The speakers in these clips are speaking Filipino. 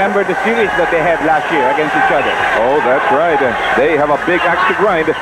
remember the series that they had last year against each other. Oh, that's right. And they have a big axe to grind.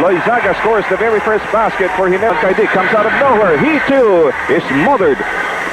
Loizaga scores the very first basket for Hinel Kaidik. Comes out of nowhere. He too is smothered,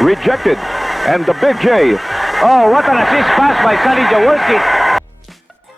rejected. And the big J. Oh, what an assist pass by Sally Jaworski.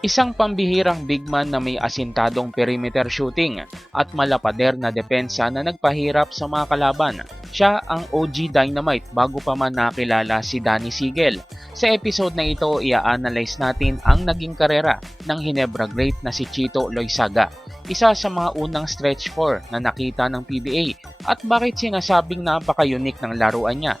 Isang pambihirang big man na may asintadong perimeter shooting at malapader na depensa na nagpahirap sa mga kalaban. Siya ang OG Dynamite bago pa man nakilala si Danny Siegel. Sa episode na ito, ia-analyze natin ang naging karera ng Hinebra Great na si Chito Loizaga. Isa sa mga unang stretch 4 na nakita ng PBA at bakit sinasabing napaka-unique ng laruan niya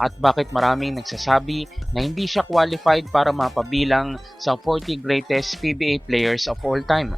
at bakit maraming nagsasabi na hindi siya qualified para mapabilang sa 40 greatest PBA players of all time.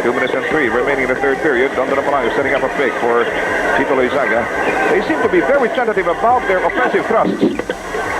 Two minutes and three remaining in the third period. Dondo Palayo setting up a pick for Tito Loizaga. They seem to be very tentative about their offensive thrusts.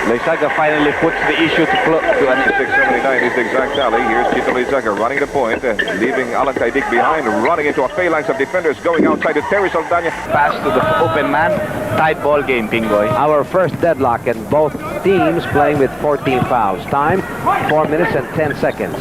Loizaga finally puts the issue to, clo- to an 679 is the exact tally. Here's Tito Lizaga running the point, uh, leaving Alan Kaidik behind, running into a phalanx of defenders, going outside to Terry Saldana. pass to the open man. Tight ball game, Pingoy. Our first deadlock and both teams playing with 14 fouls. Time, 4 minutes and 10 seconds.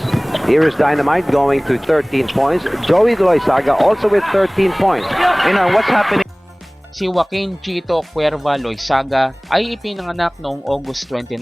Here is Dynamite going to 13 points. Joey Loizaga also with 13 points. You know, what's happening Si Joaquin Chito Cuerva Loizaga ay ipinanganak noong August 29,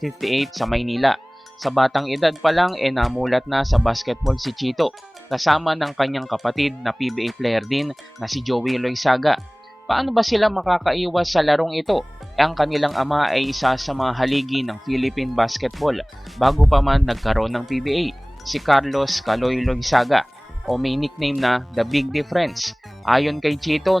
1958 sa Maynila. Sa batang edad pa lang e namulat na sa basketball si Chito kasama ng kanyang kapatid na PBA player din na si Joey Loizaga. Paano ba sila makakaiwas sa larong ito? Eh, ang kanilang ama ay isa sa mga haligi ng Philippine basketball bago pa man nagkaroon ng PBA, si Carlos Caloy Loizaga o may nickname na The Big Difference. Ayon kay Chito,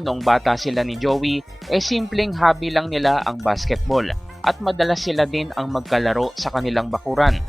nung bata sila ni Joey, eh simpleng hobby lang nila ang basketball at madalas sila din ang magkalaro sa kanilang bakuran.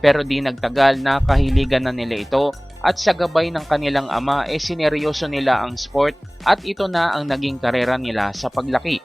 Pero di nagtagal na kahiligan na nila ito at sa gabay ng kanilang ama eh sineryoso nila ang sport at ito na ang naging karera nila sa paglaki.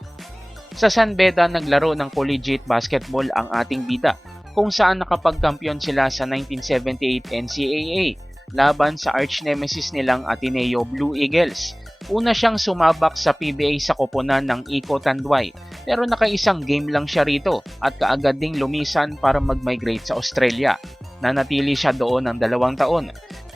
Sa San Beda naglaro ng collegiate basketball ang ating bida kung saan nakapagkampiyon sila sa 1978 NCAA laban sa arch nemesis nilang Ateneo Blue Eagles. Una siyang sumabak sa PBA sa koponan ng Iko Tanduay pero nakaisang game lang siya rito at kaagad ding lumisan para mag-migrate sa Australia. Nanatili siya doon ng dalawang taon.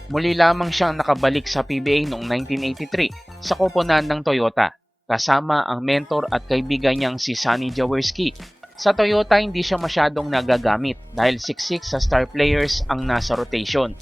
Muli lamang siyang nakabalik sa PBA noong 1983 sa koponan ng Toyota kasama ang mentor at kaibigan niyang si Sonny Jaworski. Sa Toyota hindi siya masyadong nagagamit dahil 6'6 sa star players ang nasa rotation.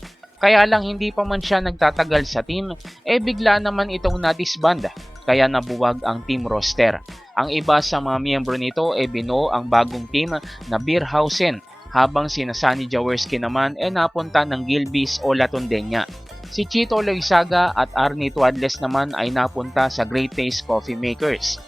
Kaya lang hindi pa man siya nagtatagal sa team, eh bigla naman itong nadisband, kaya nabuwag ang team roster. Ang iba sa mga miyembro nito eh binuo ang bagong team na Beerhausen, habang si Nasani Jaworski naman eh napunta ng Gilbis o Latondenya. Si Chito Loizaga at Arnie Tuadles naman ay napunta sa Great Taste Coffee Makers.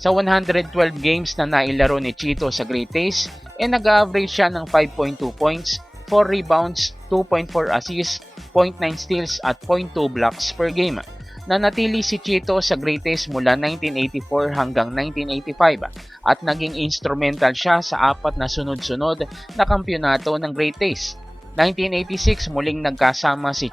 Sa 112 games na nailaro ni Chito sa Great Taste, eh nag-average siya ng 5.2 points, 4 rebounds, 2.4 assists, 0.9 steals at 0.2 blocks per game. Nanatili si Chito sa greatest mula 1984 hanggang 1985 at naging instrumental siya sa apat na sunod-sunod na kampyonato ng greatest. 1986 muling nagkasama si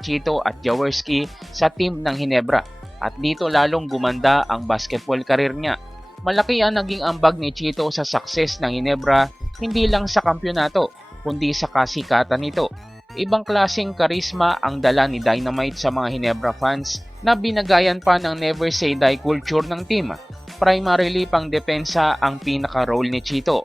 Chito at Jaworski sa team ng Hinebra at dito lalong gumanda ang basketball career niya. Malaki ang naging ambag ni Chito sa success ng Hinebra hindi lang sa kampyonato kundi sa kasikatan nito. Ibang klaseng karisma ang dala ni Dynamite sa mga Hinebra fans na binagayan pa ng never say die culture ng team. Primarily pang depensa ang pinaka-role ni Chito.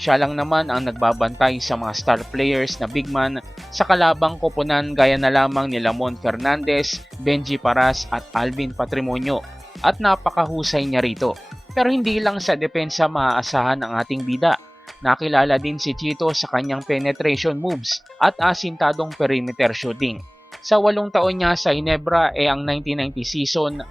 Siya lang naman ang nagbabantay sa mga star players na big man sa kalabang koponan gaya na lamang ni Lamon Fernandez, Benji Paras at Alvin Patrimonio at napakahusay niya rito. Pero hindi lang sa depensa maaasahan ang ating bida. Nakilala din si Chito sa kanyang penetration moves at asintadong perimeter shooting. Sa walong taon niya sa Hinebra e ang 1990 season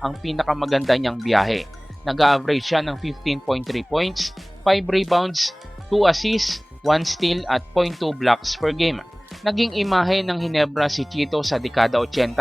ang pinakamaganda niyang biyahe. Nag-average siya ng 15.3 points, 5 rebounds, 2 assists, 1 steal at 0.2 blocks per game. Naging imahe ng Hinebra si Chito sa dekada 80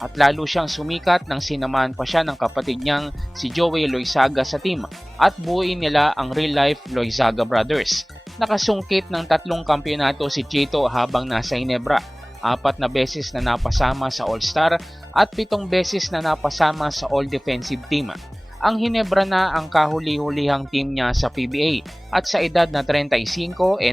at lalo siyang sumikat nang sinamahan pa siya ng kapatid niyang si Joey Loizaga sa team at buuin nila ang real-life Loizaga Brothers. Nakasungkit ng tatlong kampyonato si Chito habang nasa Hinebra, apat na beses na napasama sa All-Star at pitong beses na napasama sa All-Defensive Team. ang Hinebra na ang kahuli-hulihang team niya sa PBA at sa edad na 35 eh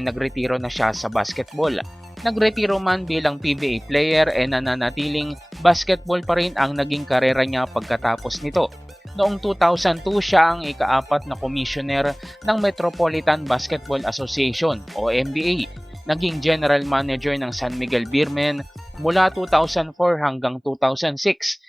nagretiro na siya sa basketball. Nagretiro man bilang PBA player eh nananatiling basketball pa rin ang naging karera niya pagkatapos nito. Noong 2002 siya ang ikaapat na commissioner ng Metropolitan Basketball Association o NBA. Naging general manager ng San Miguel Beermen mula 2004 hanggang 2006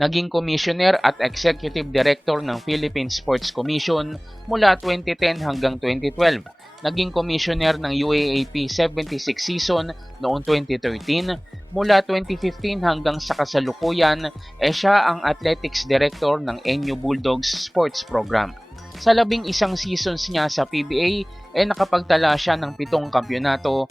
Naging commissioner at executive director ng Philippine Sports Commission mula 2010 hanggang 2012. Naging commissioner ng UAAP 76 season noong 2013. Mula 2015 hanggang sa kasalukuyan, eh siya ang athletics director ng NU Bulldogs Sports Program. Sa labing isang seasons niya sa PBA, eh nakapagtala siya ng pitong kampyonato,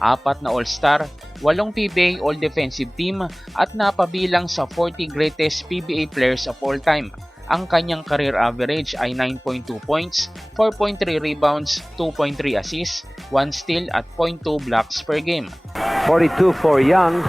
apat na All-Star, walong PBA All-Defensive Team at napabilang sa 40 greatest PBA players of all time. Ang kanyang career average ay 9.2 points, 4.3 rebounds, 2.3 assists, 1 steal at 0.2 blocks per game. 42 for Young.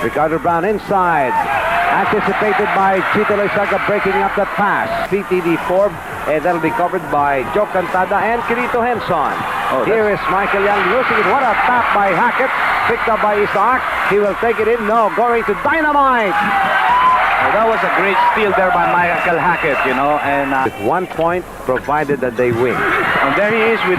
Ricardo Brown inside. Anticipated by Chito Loizaga breaking up the pass. PTD Forbes, and that'll be covered by Joe Cantada and Kirito Henson. Oh, Here is Michael Young losing it. What a tap by Hackett. Picked up by Isaac. He will take it in. No, going to Dynamite. Well, that was a great steal there by Michael Hackett, you know, and, uh, With one point, provided that they win. and there he is with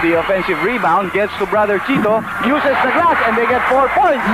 the offensive rebound, gets to brother Chito, uses the glass, and they get four points.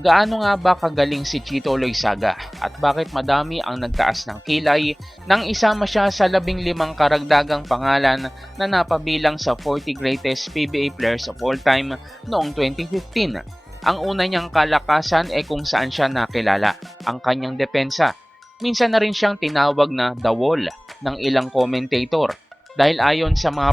Gaano nga ba kagaling si Chito Loizaga at bakit madami ang nagtaas ng kilay nang isama siya sa labing limang karagdagang pangalan na napabilang sa 40 greatest PBA players of all time noong 2015? Ang una niyang kalakasan ay kung saan siya nakilala, ang kanyang depensa. Minsan na rin siyang tinawag na The Wall ng ilang commentator dahil ayon sa mga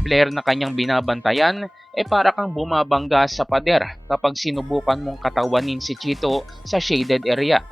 player na kanyang binabantayan, eh para kang bumabangga sa pader kapag sinubukan mong katawanin si Chito sa shaded area.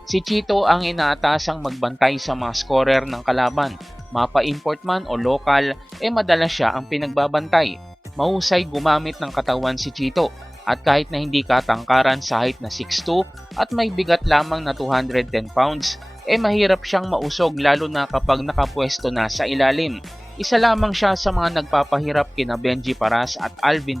Si Chito ang inaatasang magbantay sa mga scorer ng kalaban. Mapa-import man o local, eh madalas siya ang pinagbabantay. Mahusay gumamit ng katawan si Chito at kahit na hindi katangkaran sa height na 6'2 at may bigat lamang na 210 pounds, eh mahirap siyang mausog lalo na kapag nakapwesto na sa ilalim. Isa lamang siya sa mga nagpapahirap kina Benji Paras at Alvin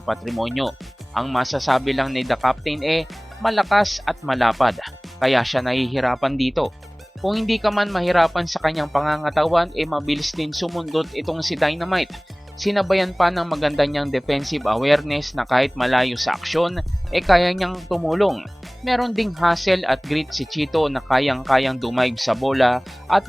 Patrimonio. Ang masasabi lang ni The Captain eh, malakas at malapad, kaya siya nahihirapan dito. Kung hindi ka man mahirapan sa kanyang pangangatawan, eh mabilis din sumundot itong si Dynamite. Sinabayan pa ng maganda niyang defensive awareness na kahit malayo sa aksyon, eh kaya niyang tumulong. Meron ding hustle at grit si Chito na kayang-kayang dumive sa bola at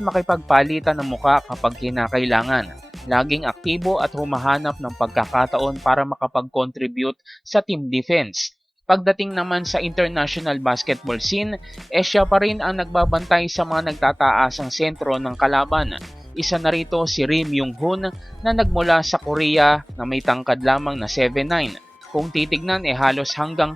makipagpalitan ng muka kapag kinakailangan. Laging aktibo at humahanap ng pagkakataon para makapag-contribute sa team defense. Pagdating naman sa international basketball scene, eh siya pa rin ang nagbabantay sa mga nagtataasang sentro ng kalaban. Isa na rito si Rim Yung-hoon na nagmula sa Korea na may tangkad lamang na 7'9". Kung titignan eh halos hanggang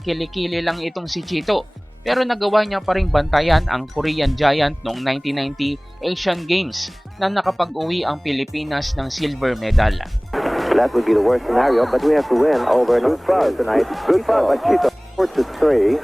kilikili lang itong si Chito. Pero nagawa niya pa rin bantayan ang Korean Giant noong 1990 Asian Games na nakapag-uwi ang Pilipinas ng silver medal. That would be the worst scenario, but we have to win over North Korea tonight. Good foul by Chito. Four to three.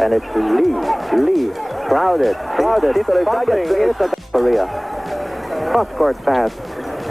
And it's Lee. Lee. Crowded. Crowded. Chito is bumping into Korea. Cross-court pass.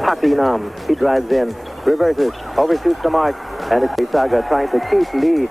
Haki Nam. He drives in. Reverses. Overshoots the mark. And it's Isaga trying to keep Lee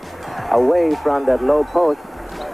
away from that low post.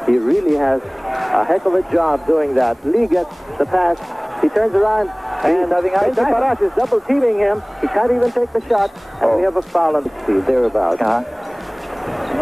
He really has a heck of a job doing that. Lee gets the pass. He turns around and Benji Paras is double teaming him. He can't even take the shot. And we oh. have a foul on the speed thereabouts. Uh-huh.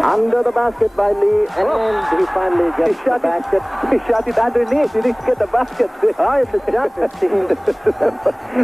Under the basket by Lee, and oh. he finally gets the basket. He shot it underneath. He didn't get the basket. Oh, it's a jump. it seemed.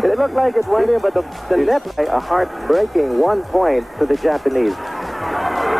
it looked like it went in, but the, the net, a heartbreaking one point to the Japanese.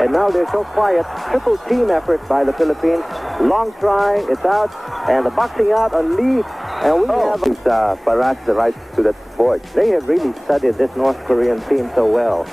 And now they're so quiet. Triple team effort by the Philippines. Long try, it's out, and the boxing out on Lee. And we have uh, Paras the right to the board. They have really studied this North Korean team so well.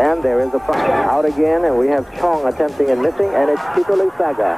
And there is a foul. out again, and we have Chong attempting and missing, and it's Chito Saga.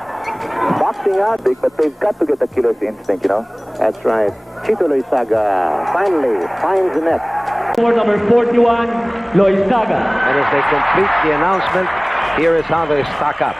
Boxing out, big, but they've got to get the killer's instinct, you know. That's right. Chito Saga finally finds the net. For number 41, Loizaga. And as they complete the announcement, here is how they stack up.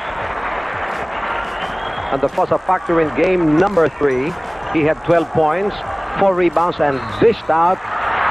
And the plus a factor in game number three. He had 12 points, 4 rebounds, and dished out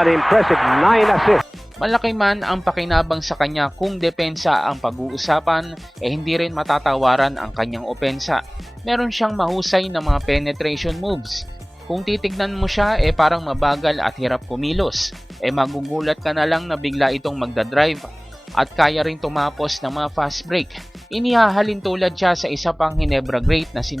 an impressive 9 assists. Malaki man ang pakinabang sa kanya kung depensa ang pag-uusapan, eh hindi rin matatawaran ang kanyang opensa. Meron siyang mahusay na mga penetration moves. Kung titignan mo siya, eh parang mabagal at hirap kumilos. Eh magugulat ka na lang na bigla itong magdadrive at kaya rin tumapos ng mga fast break. Inihahalin tulad siya sa isa pang Hinebra Great na si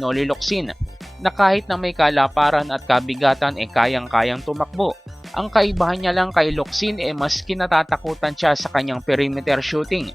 Noli Locsin na kahit na may kalaparan at kabigatan eh kayang-kayang tumakbo. Ang kaibahan niya lang kay Locsin eh mas kinatatakutan siya sa kanyang perimeter shooting.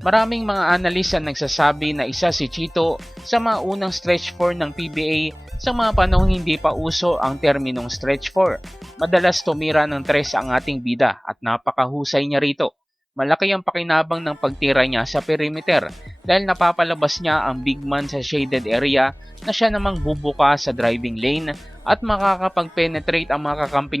Maraming mga analis ang nagsasabi na isa si Chito sa mga unang stretch 4 ng PBA sa mga panahong hindi pa uso ang terminong stretch 4. Madalas tumira ng tres ang ating bida at napakahusay niya rito. Malaki ang pakinabang ng pagtira niya sa perimeter dahil napapalabas niya ang big man sa shaded area na siya namang bubuka sa driving lane at makakapag-penetrate ang mga kakampi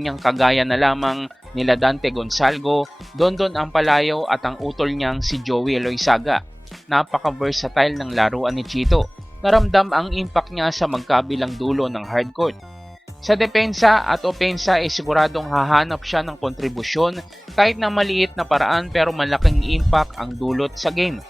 niyang kagaya na lamang nila Dante Gonzalgo, Dondon Ampalayo at ang utol niyang si Joey Loizaga. Napaka-versatile ng laruan ni Chito. Naramdam ang impact niya sa magkabilang dulo ng hardcourt. Sa depensa at opensa ay siguradong hahanap siya ng kontribusyon kahit na maliit na paraan pero malaking impact ang dulot sa game.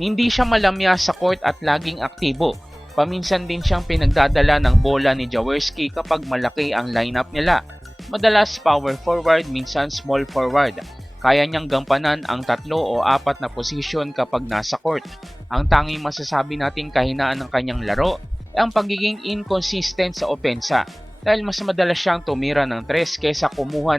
Hindi siya malamya sa court at laging aktibo. Paminsan din siyang pinagdadala ng bola ni Jaworski kapag malaki ang lineup nila. Madalas power forward, minsan small forward. Kaya niyang gampanan ang tatlo o apat na posisyon kapag nasa court. Ang tanging masasabi nating kahinaan ng kanyang laro ay ang pagiging inconsistent sa opensa dahil mas madalas siyang tumira ng tres kaysa kumuha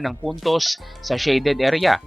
ng puntos sa shaded area.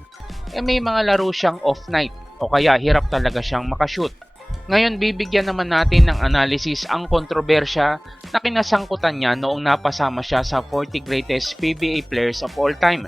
E may mga laro siyang off night o kaya hirap talaga siyang makashoot. Ngayon bibigyan naman natin ng analysis ang kontrobersya na kinasangkutan niya noong napasama siya sa 40 greatest PBA players of all time.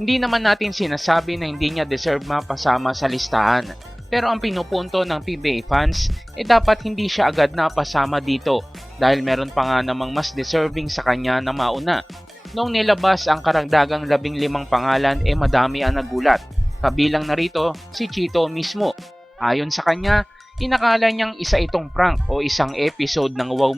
Hindi naman natin sinasabi na hindi niya deserve mapasama sa listahan. Pero ang pinupunto ng PBA fans ay dapat hindi siya agad napasama dito dahil meron pa nga namang mas deserving sa kanya na mauna. Noong nilabas ang karagdagang labing limang pangalan eh madami ang nagulat. Kabilang na rito si Chito mismo. Ayon sa kanya, inakala niyang isa itong prank o isang episode ng Wow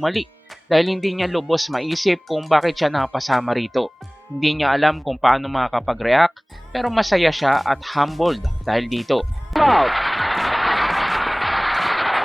Mali dahil hindi niya lubos maisip kung bakit siya napasama rito. Hindi niya alam kung paano makakapag-react pero masaya siya at humbled dahil dito.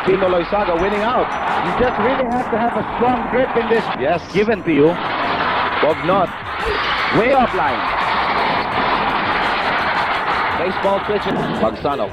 Tito Loizaga winning out. You just really have to have a strong grip in this. Yes. Given to you. Bob Knott. Way offline. Baseball pitch. Pagsano.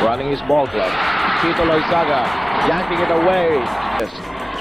Running his ball glove. Tito Loizaga yanking it away. Yes.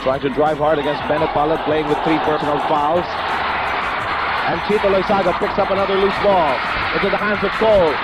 Trying to drive hard against Bennett Pollard, playing with three personal fouls. And Tito Loizaga picks up another loose ball into the hands of Cole.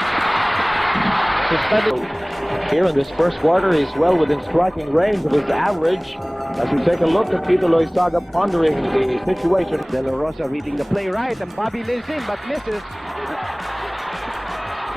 Suspended. Here in this first quarter, he's well within striking range of his average. As we take a look at Tito Loizaga pondering the situation. De La Rosa reading the play right, and Bobby lays in but misses.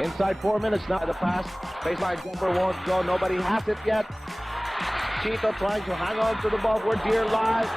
Inside four minutes now. The pass. Baseline jumper won't go. Nobody has it yet. Chito trying to hang on to the ball for dear life.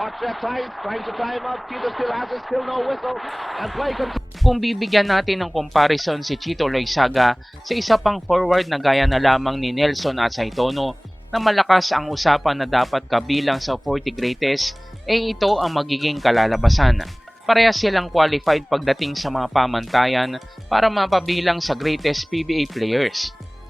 Watch that time. Trying to tie him up. Chito still has it. Still no whistle. And play continues. Kung bibigyan natin ng comparison si Chito Loizaga sa isa pang forward na gaya na lamang ni Nelson at Saitono na malakas ang usapan na dapat kabilang sa 40 greatest, eh ito ang magiging kalalabasan. Parehas silang qualified pagdating sa mga pamantayan para mapabilang sa greatest PBA players.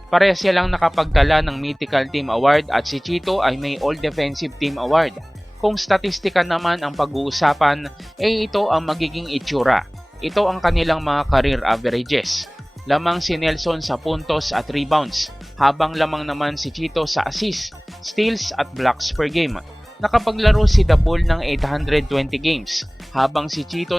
Parehas silang nakapagdala ng Mythical Team Award at si Chito ay may All Defensive Team Award. Kung statistika naman ang pag-uusapan, eh ito ang magiging itsura. Ito ang kanilang mga career averages. Lamang si Nelson sa puntos at rebounds, habang lamang naman si Chito sa assists, steals at blocks per game. Nakapaglaro si The Bull ng 820 games, habang si Chito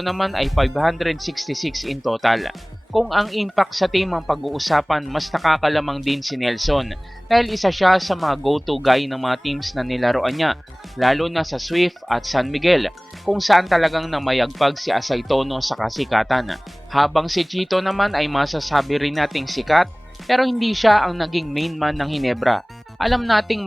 naman ay 566 in total. Kung ang impact sa team ang pag-uusapan, mas nakakalamang din si Nelson dahil isa siya sa mga go-to guy ng mga teams na nilaroan niya, lalo na sa Swift at San Miguel, kung saan talagang namayagpag si Asaytono sa kasikatan. Habang si Chito naman ay masasabi rin nating sikat, pero hindi siya ang naging main man ng Hinebra. Alam nating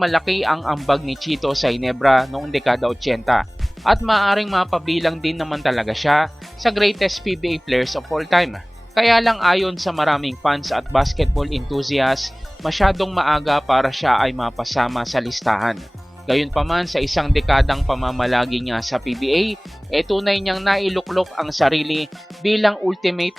malaki ang ambag ni Chito sa Hinebra noong dekada 80 at maaaring mapabilang din naman talaga siya sa greatest PBA players of all time. Kaya lang ayon sa maraming fans at basketball enthusiasts, masyadong maaga para siya ay mapasama sa listahan. Gayunpaman sa isang dekadang pamamalagi niya sa PBA, e tunay niyang nailuklok ang sarili bilang ultimate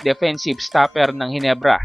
defensive stopper ng Hinebra.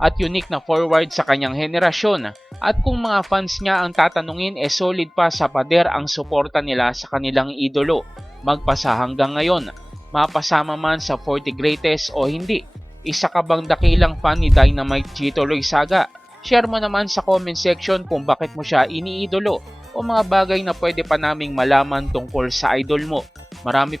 At unique na forward sa kanyang henerasyon. At kung mga fans niya ang tatanungin e solid pa sa pader ang suporta nila sa kanilang idolo. Magpasa hanggang ngayon mapasama man sa 40 greatest o hindi isa ka bang dakilang fan ni Dynamite Chito Loizaga share mo naman sa comment section kung bakit mo siya iniidolo o mga bagay na pwede pa naming malaman tungkol sa idol mo Marami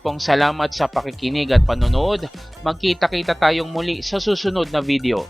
pong salamat sa pakikinig at panonood. Magkita-kita tayong muli sa susunod na video.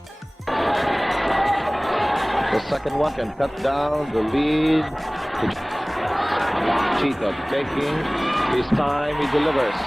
The second one can cut down the lead. Cheetah taking his time, he delivers.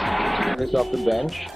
He's off the bench.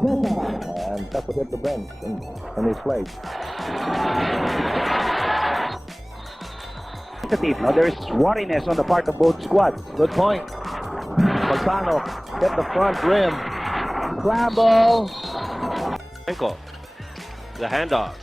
And that's what hit the bench in, in his place. No, there's wariness on the part of both squads. Good point. Pasano hit the front rim. Clambo. Ankle. The handoff.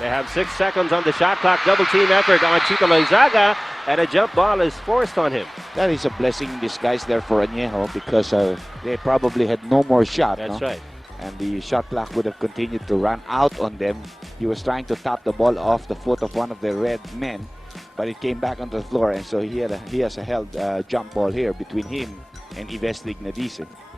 They have six seconds on the shot clock. Double team effort on Chito Loizaga, and a jump ball is forced on him. That is a blessing in disguise there for Añejo because uh, they probably had no more shot. That's no? right. And the shot clock would have continued to run out on them. He was trying to tap the ball off the foot of one of the red men, but it came back onto the floor, and so he had a, he has a held uh, jump ball here between him and Ives Dignadice.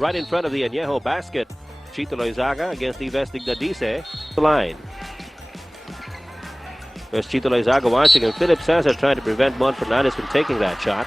Right in front of the Añejo basket. Chito Loizaga against Ives. The line. There's Chito Loizaga watching, and Philip Cesar trying to prevent Mon Fernandez from taking that shot.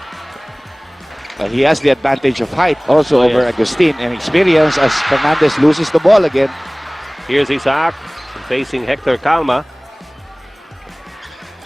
Uh, he has the advantage of height also Oh, over yes. Agustin and experience as Fernandez loses the ball again. Here's Isaac facing Hector Calma.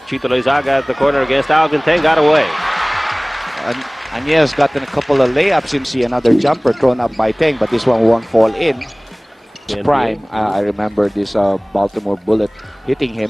Chito Loizaga at the corner against Alvin Teng. Got away. An- Añejo's gotten a couple of layups and see another jumper thrown up by Teng, but this one won't fall in. It's prime. Uh, I remember this uh, Baltimore bullet hitting him.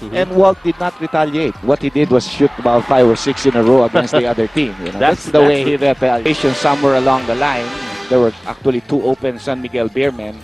Mhm. And Walt did not retaliate. What he did was shoot about five or six in a row against the other team. You know, That's- that's, the way that's he retaliation somewhere along the line. There were actually two open San Miguel Beermen,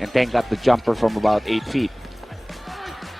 and Teng got the jumper from about eight feet.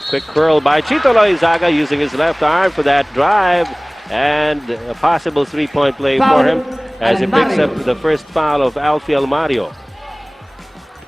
Quick curl by Chito Loizaga using his left arm for that drive and a possible three-point play for him as he picks up the first foul of Alfiel Mario.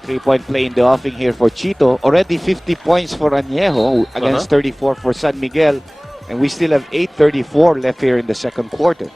Three-point play in the offing here for Chito. Already 50 points for Añejo against 34 for San Miguel. And we still have 8.34 left here in the second quarter.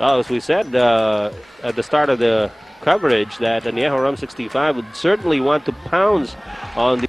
Well, as we said uh, at the start of the coverage, that Añejo Rum 65 would certainly want to pounce on the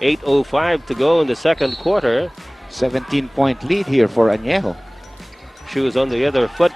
8.05 to go in the second quarter. 17-point lead here for Añejo. Shoes on the other foot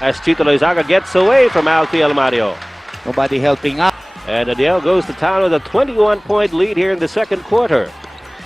as Chito Loizaga gets away from Alfiel Mario. Nobody helping out. And Adele goes to town with a 21-point lead here in the second quarter.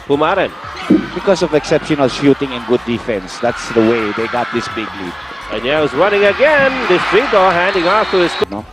Pumaren. Because of exceptional shooting and good defense. That's the way they got this big lead. And Yale's running again. Distrito handing off to his... No?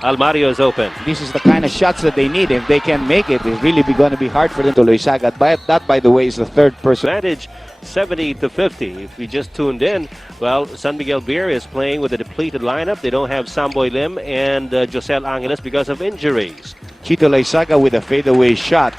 Almario is open. This is the kind of shots that they need. If they can make it, it's really be going to be hard for them to Loizaga. But that, by the way, is the third person. Advantage 70 to 50. If you just tuned in, well, San Miguel Beer is playing with a depleted lineup. They don't have Samboy Lim and uh, Josel Angeles because of injuries. Chito Loizaga with a fadeaway shot.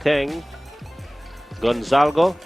Teng, Gonzalgo.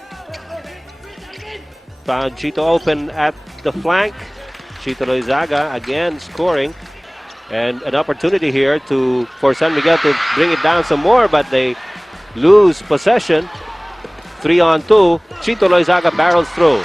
Found Chito open at the flank. Chito Loizaga again scoring. And an opportunity here to for San Miguel to bring it down some more, but they lose possession. Three on two. Chito Loizaga barrels through.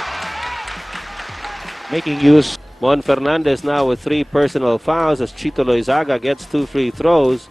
Making use Mon Fernandez now with three personal fouls as Chito Loizaga gets two free throws.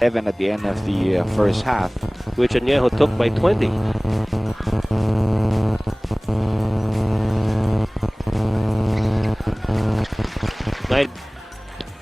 Evan at the end of the uh, first half. which Añejo took by 20.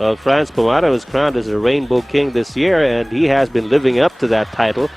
Well, Franz Pomada was crowned as a Rainbow King this year, and he has been living up to that title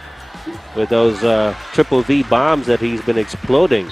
with those uh, triple V bombs that he's been exploding,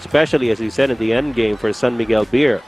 especially as he said in the end game for San Miguel Beer.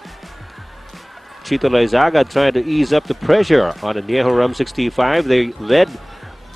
Chito Loizaga trying to ease up the pressure on Añejo Rum 65. They led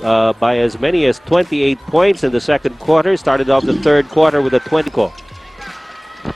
uh, by as many as 28 points in the second quarter. Started off the third quarter with a 20 goal.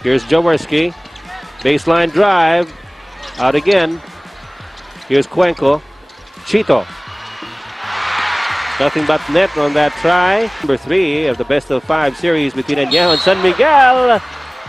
Here's Jaworski. Baseline drive. Out again. Here's Cuenco. Chito. Nothing but net on that try. Number three of the best of five series between Añejo and San Miguel.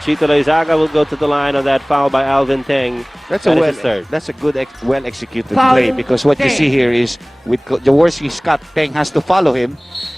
Chito Loizaga will go to the line on that foul by Alvin Teng. That's That a well, third. That's a good, ex- well executed play because what you see here is with Ko- Jaworski's cut, Teng has to follow him,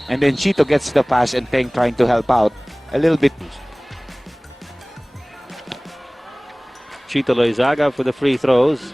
and then Chito gets the pass, and Teng trying to help out a little bit. Chito Loizaga for the free throws.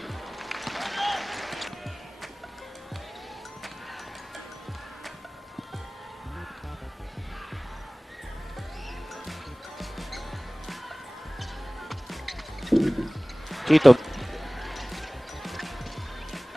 Chito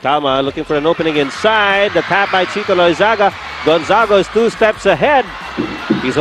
Tama looking for an opening inside. The tap by Chito Loizaga. Gonzaga is two steps ahead. He's